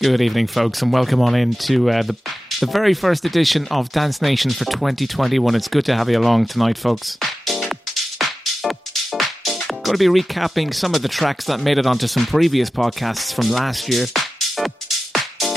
Good evening, folks, and welcome on in to uh, the, the very first edition of Dance Nation for 2021. It's good to have you along tonight, folks. Going to be recapping some of the tracks that made it onto some previous podcasts from last year.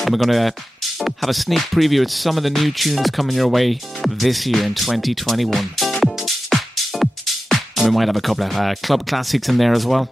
And we're going to have a sneak preview at some of the new tunes coming your way this year in 2021. And we might have a couple of uh, club classics in there as well.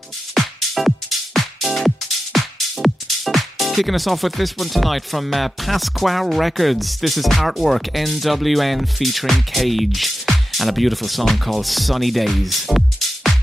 Kicking us off with this one tonight from uh, Pasqua Records. This is artwork NWN featuring Cage and a beautiful song called Sunny Days.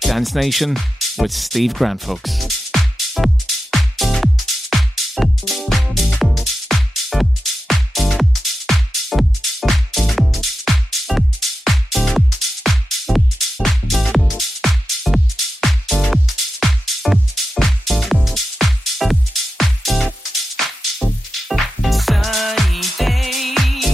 Dance Nation with Steve Grant, folks.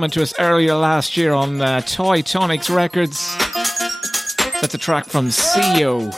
Coming to us earlier last year on uh, Toy Tonics Records. That's a track from CEO.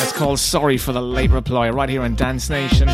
That's called Sorry for the Late Reply, right here on Dance Nation.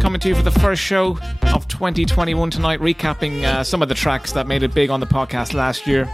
Coming to you for the first show of 2021 tonight, recapping uh, some of the tracks that made it big on the podcast last year.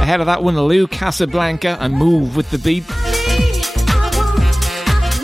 Ahead of that one, Lou Casablanca and Move with the Beat.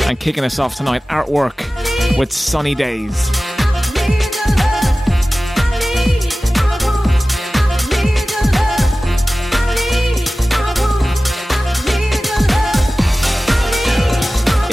And kicking us off tonight, Artwork with Sunny Days.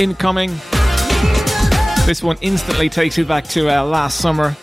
Incoming. This one instantly takes you back to uh, last summer.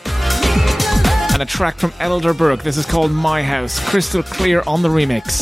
And a track from Elderbrook. This is called My House. Crystal clear on the remix.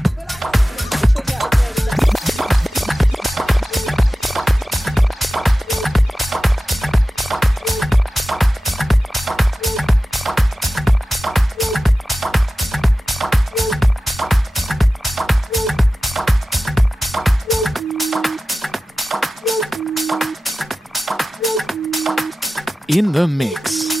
The mix.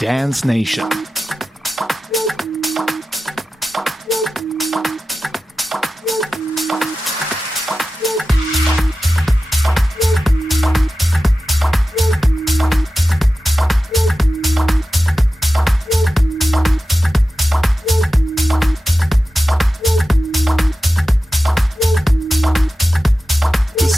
Dance Nation.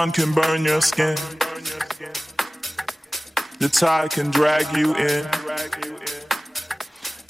Sun can burn your skin. The tide can drag you in.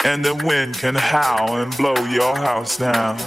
And the wind can howl and blow your house down.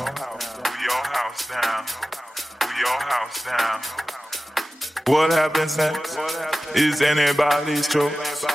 Your house down. Your house down. What happens next is anybody's choice.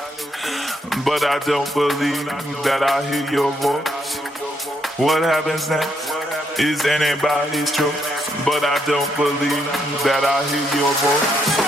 But I don't believe that I hear your voice. What happens next is anybody's choice but I don't believe that I hear your voice.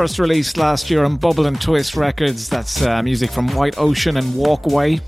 First released last year on Bubble and Twist Records. That's uh, music from White Ocean and Walkway.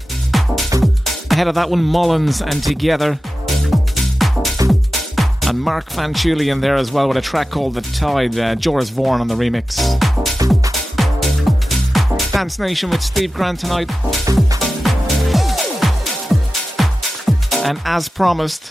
Ahead of that one, Mullins and Together. And Mark Fanciulli in there as well with a track called The Tide, uh, Joris Voorn on the remix. Dance Nation with Steve Grant tonight. And as promised,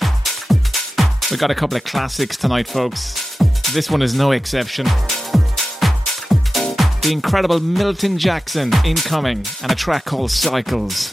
we got a couple of classics tonight, folks. This one is no exception. The incredible Milton Jackson incoming and a track called Cycles.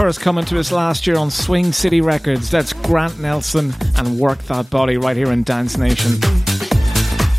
First coming to us last year on Swing City Records. That's Grant Nelson and Work That Body right here in Dance Nation.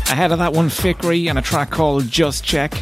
Ahead of that one, Fikri and a track called Just Check.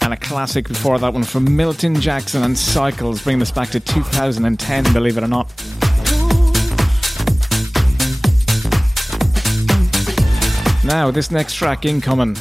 And a classic before that one from Milton Jackson and Cycles, bringing us back to 2010, believe it or not. Now, this next track incoming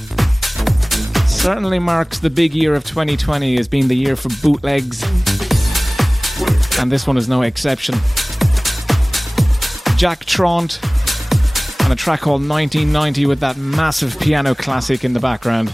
certainly marks the big year of 2020 as being the year for bootlegs. And this one is no exception. Jack Trant and a track called 1990 with that massive piano classic in the background.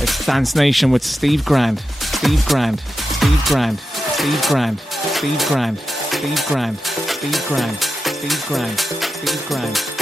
It's Dance Nation with Steve Grant, Steve Grand, Steve Grand, Steve Grand, Steve Grand, Steve Grand, Steve Grand, Steve Grand, Steve Grand, Steve Grand.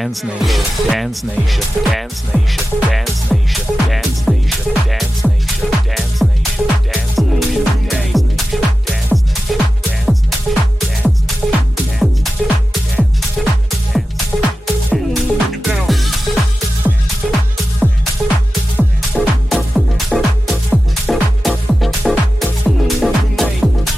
Dance Nation, Dance Nation,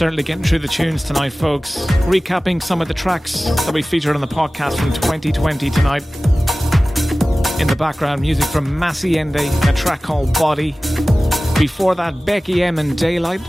Certainly getting through the tunes tonight, folks. Recapping some of the tracks that we featured on the podcast from 2020 tonight. In the background, music from Massey Ende, a track called Body. Before that, Becky M and Daylight.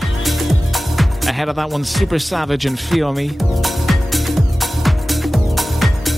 Ahead of that one, Super Savage and Feel Me.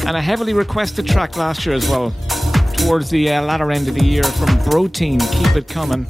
And a heavily requested track last year as well, towards the uh, latter end of the year from Protein, Keep It Coming.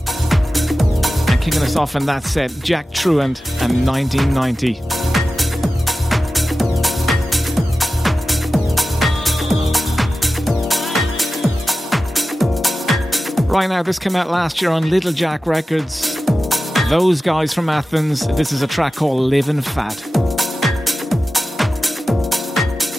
And kicking us off in that set, Jack Truant and 1990. Right now, this came out last year on Little Jack Records. Those guys from Athens, this is a track called Living Fat.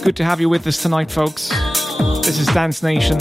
Good to have you with us tonight, folks. This is Dance Nation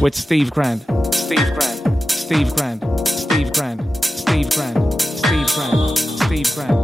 with Steve Grant. Steve Grant. Steve Grant. Steve Grant. Steve Grant feedback.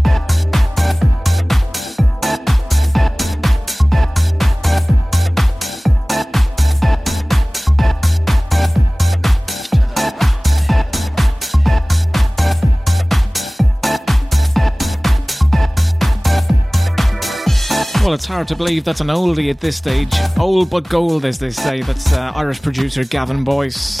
Well, it's hard to believe that's an oldie at this stage. Old but gold, as they say. That's uh, Irish producer Gavin Boyce.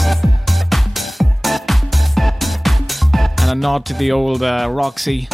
And a nod to the old uh, Roxy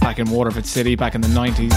back in Waterford City back in the 90s.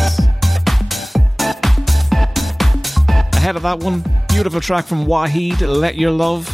Ahead of that one, beautiful track from Wahid, Let Your Love.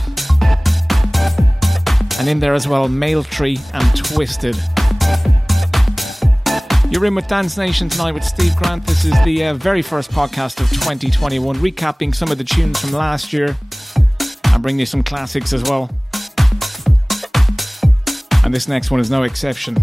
And in there as well, Male Tree and Twisted. You're in with Dance Nation tonight with Steve Grant. This is the uh, very first podcast of 2021, recapping some of the tunes from last year and bringing you some classics as well. And this next one is no exception.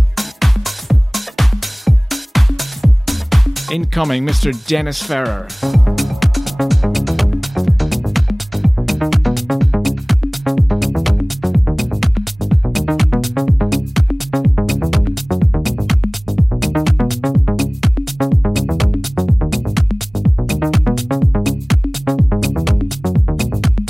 Incoming, Mr. Dennis Ferrer.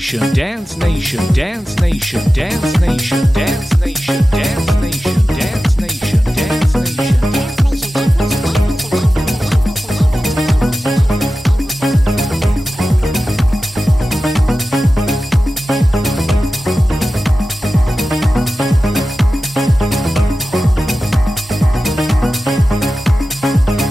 Nation, Dance Nation, Dance Nation, Dance Nation, Dance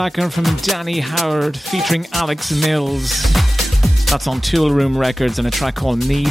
background from Danny Howard featuring Alex Mills. That's on Toolroom Records and a track called Need.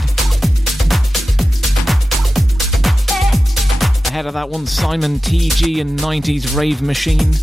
Ahead of that one, Simon TG and 90s Rave Machine.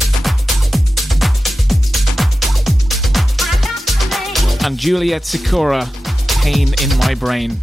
And Juliet Sikora, Pain in My Brain.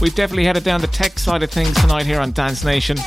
We've definitely headed down the tech side of things tonight here on Dance Nation.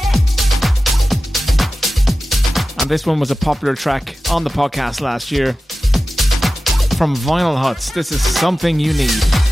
And this one was a popular track on the podcast last year from Vinyl Huts. This is something you need.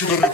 You gonna, you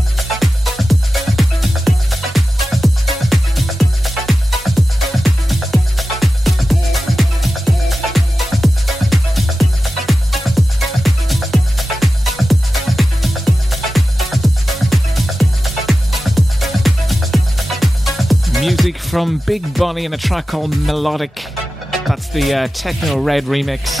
from Big Bunny in a track called Melodic. That's the uh, Techno Red remix.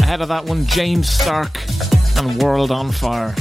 Ahead of that one, James Stark and World on Fire.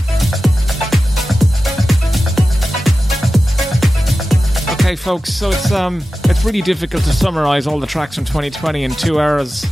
Okay, folks, so it's um it's really difficult to summarize all the tracks from 2020 in two hours.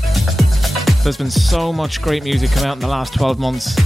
There's been so much great music come out in the last 12 months.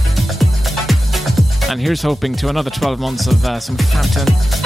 And here's hoping to another 12 months of uh, some Phantom.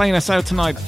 Playing us out tonight.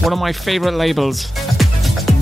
One of my favorite labels,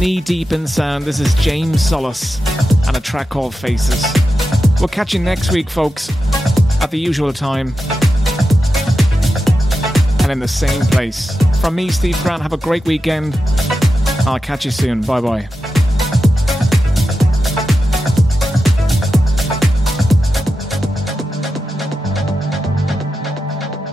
Knee Deep in Sound. This is James Solis and a track called Faces. We'll catch you next week, folks, at the usual time and in the same place. From me, Steve Grant, have a great weekend. I'll catch you soon. Bye bye.